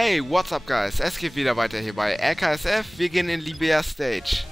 Hey, what's up guys? Es geht wieder weiter hier bei RKSF. Wir gehen in Libya Stage.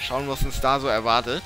Schauen, was uns da so erwartet.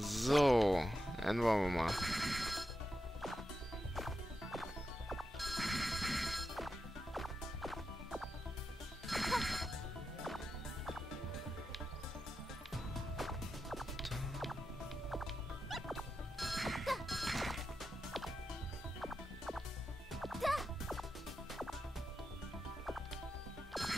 So, dann wollen wir mal.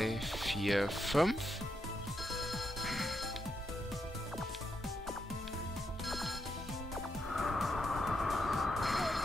Zwei, drei, vier, fünf.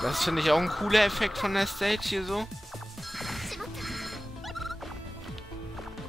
Das finde ich auch ein cooler Effekt von der Stage hier so.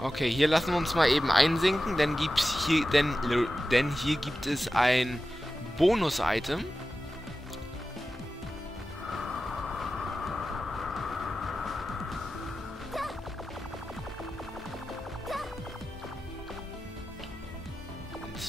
Okay, hier lassen wir uns mal eben einsinken, denn gibt's hier, denn, denn hier gibt es ein Bonus-Item.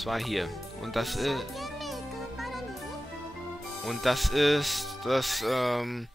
Zwar hier. Und das ist... Und das ist das, ähm...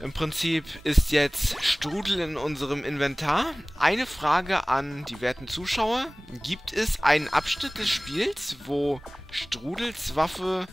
Im Prinzip ist jetzt Strudel in unserem Inventar. Eine Frage an die werten Zuschauer. Gibt es einen Abschnitt des Spiels, wo Strudels Waffe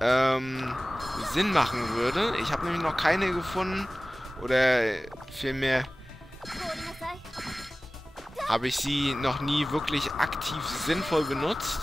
ähm, Sinn machen würde? Ich habe nämlich noch keine gefunden. Oder vielmehr habe ich sie noch nie wirklich aktiv sinnvoll benutzt.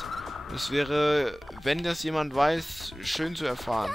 Es wäre, wenn das jemand weiß, schön zu erfahren.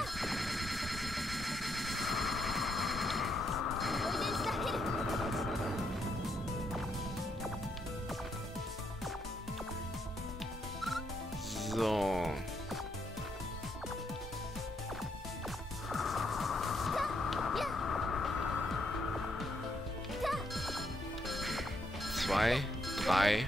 Zwei, drei.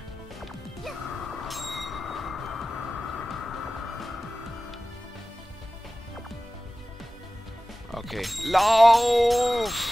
Okay. Lauf!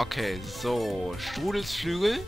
Okay, so. Strudelsflügel.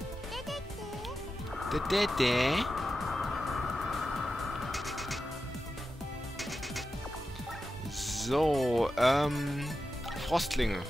Dä, dä, dä. So, ähm... Frostlinge.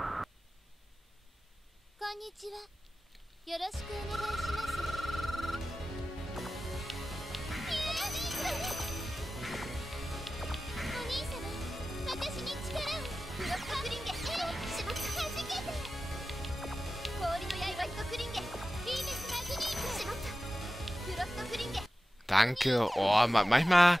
Danke. Oh, ma manchmal...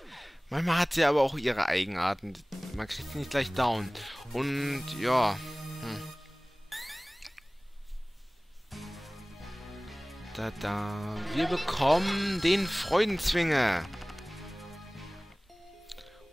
Manchmal hat sie aber auch ihre Eigenarten. Man kriegt sie nicht gleich down. Und, ja... Hm. Da, da. Wir bekommen den Freudenzwinger.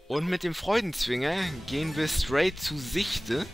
Und mit dem Freudenzwinger gehen wir straight zu Sichte.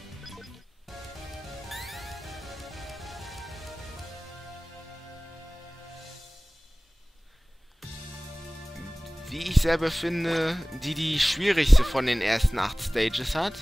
Wie ich selber finde, die die schwierigste von den ersten acht Stages hat.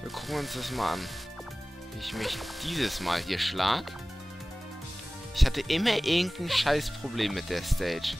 Wir gucken uns das mal an. Wie ich mich dieses Mal hier schlag. Ich hatte immer irgendein scheiß Problem mit der Stage.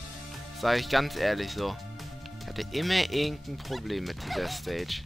Sage ich ganz ehrlich so. Ich hatte immer irgendein Problem mit dieser Stage.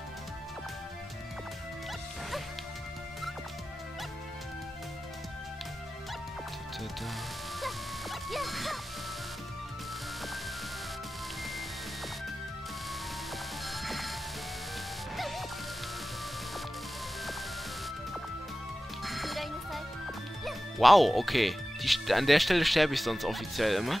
Wow, okay. Die, an der Stelle sterbe ich sonst offiziell immer.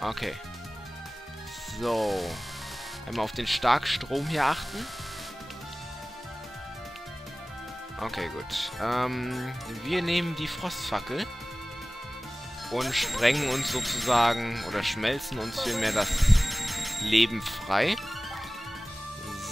Okay. So. Einmal auf den Starkstrom hier achten. Okay, gut. Ähm, wir nehmen die Frostfackel und sprengen uns sozusagen oder schmelzen uns vielmehr das Leben frei.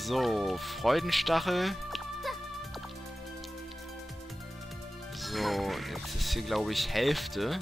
So, Freudenstachel. So, jetzt ist hier, glaube ich, Hälfte.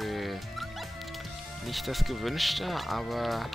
Okay. Nicht das gewünschte, aber...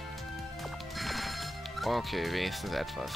Okay, wenigstens etwas.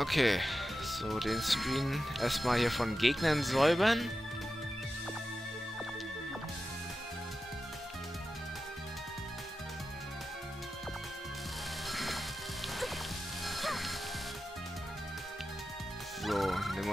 Okay, so den Screen erstmal hier von Gegnern säubern.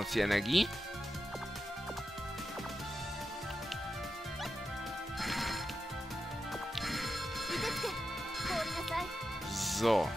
Uns die Energie. So.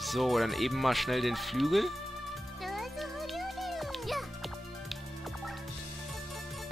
So, dann eben mal schnell den Flügel.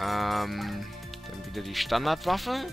Ähm, dann wieder die Standardwaffe.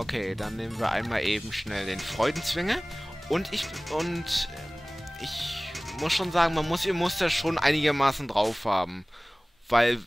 Okay, dann nehmen wir einmal eben schnell den Freudenzwinger. Und ich und äh, ich muss schon sagen, man muss ihr Muster schon einigermaßen drauf haben. Weil,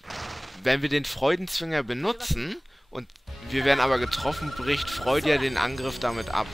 wenn wir den Freudenzwinger benutzen und wir werden aber getroffen, bricht Freud ja den Angriff damit ab.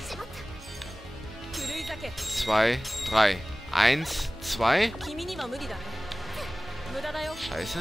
Zwei, drei. Eins, zwei. Scheiße.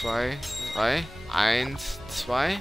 Zwei, drei. Eins, zwei.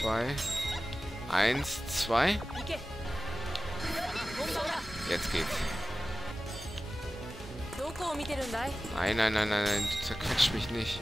Zwei. Eins, zwei. Jetzt geht's. Nein, nein, nein, nein, nein. Du zerquetscht mich nicht.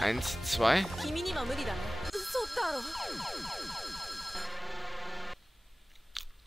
Eins, zwei.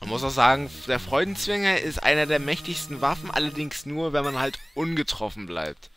Man muss auch sagen, der Freudenzwinger ist einer der mächtigsten Waffen, allerdings nur, wenn man halt ungetroffen bleibt.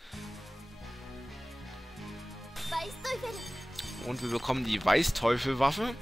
Und wir bekommen die Weißteufelwaffe.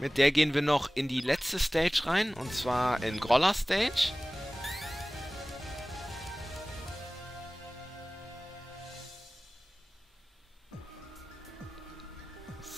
Mit der gehen wir noch in die letzte Stage rein, und zwar in Groller Stage.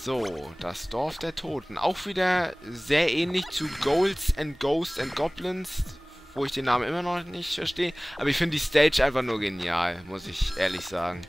So, das Dorf der Toten. Auch wieder sehr ähnlich zu Golds and Ghosts and Goblins, wo ich den Namen immer noch nicht verstehe. Aber ich finde die Stage einfach nur genial, muss ich ehrlich sagen.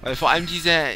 Weil vor allem dieser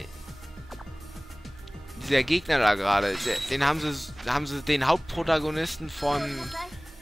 dieser Gegner da gerade, den haben sie haben sie den Hauptprotagonisten von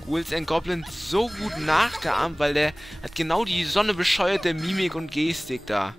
Ghouls and Goblins so gut nachgeahmt, weil der hat genau die Sonne bescheuerte Mimik und Gestik. Da,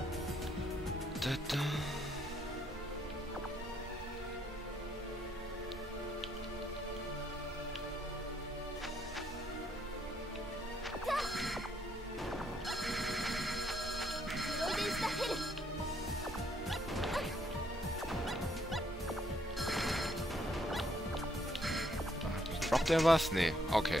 Droppt er was? Nee, okay.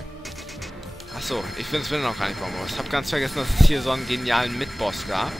Achso, ich finde es will noch gar nicht bauen. Ich habe ganz vergessen, dass es hier so einen genialen Mitboss gab.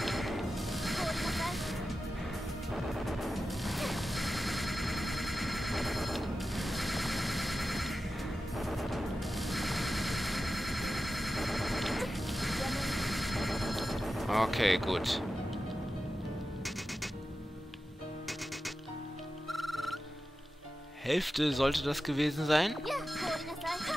Okay, gut. Hälfte sollte das gewesen sein.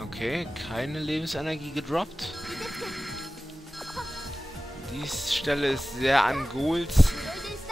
Okay, keine Lebensenergie gedroppt. Die Stelle ist sehr an Ghouls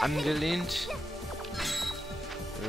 angelehnt.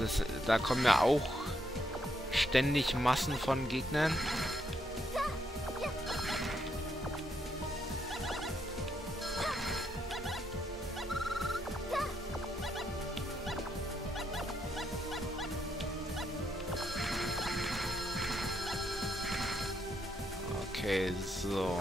Das, da kommen ja auch ständig Massen von Gegnern. Okay, so.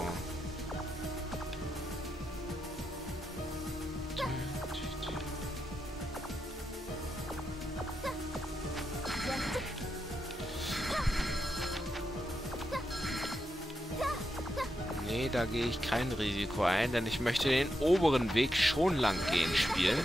da gehe ich kein Risiko ein, denn ich möchte den oberen Weg schon lang gehen spielen.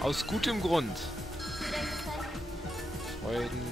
Aus gutem Grund. Freuden.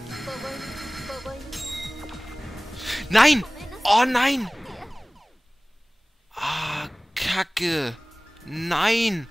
Nein! Oh nein! Ah, Kacke. Nein!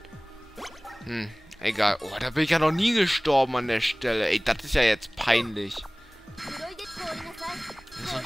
Hm, egal. Oh, da bin ich ja noch nie gestorben an der Stelle. Ey, das ist ja jetzt peinlich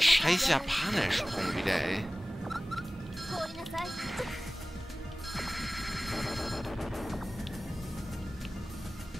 scheiß Japanersprung wieder, ey.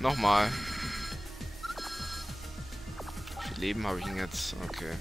Nochmal. Wie viel Leben habe ich denn jetzt? Okay.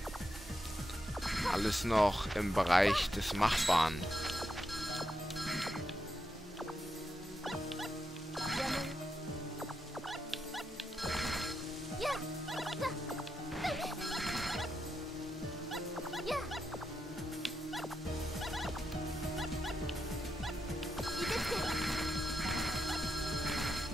Alles noch im Bereich des Machbaren.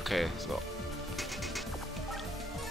Okay, so.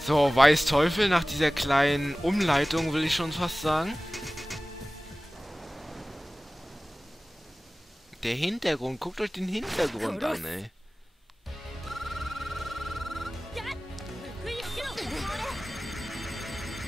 So, Weißteufel nach dieser kleinen Umleitung, will ich schon fast sagen. Der Hintergrund, guckt euch den Hintergrund an, ey.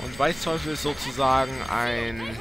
Und Weißteufel ist sozusagen ein ähm,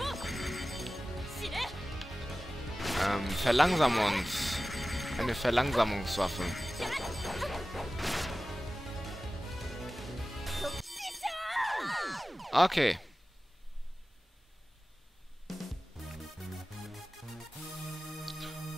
Verlangsamungs... Eine Verlangsamungswaffe. Okay.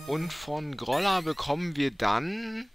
Und von Grolla bekommen wir dann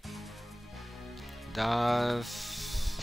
das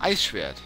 Eisschwert.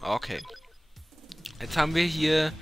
Okay. Jetzt haben wir hier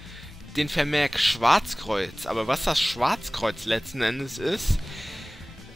den Vermerk Schwarzkreuz. Aber was das Schwarzkreuz letzten Endes ist,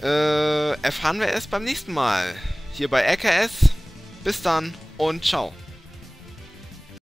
äh, erfahren wir erst beim nächsten Mal. Hier bei RKS bis dann und ciao.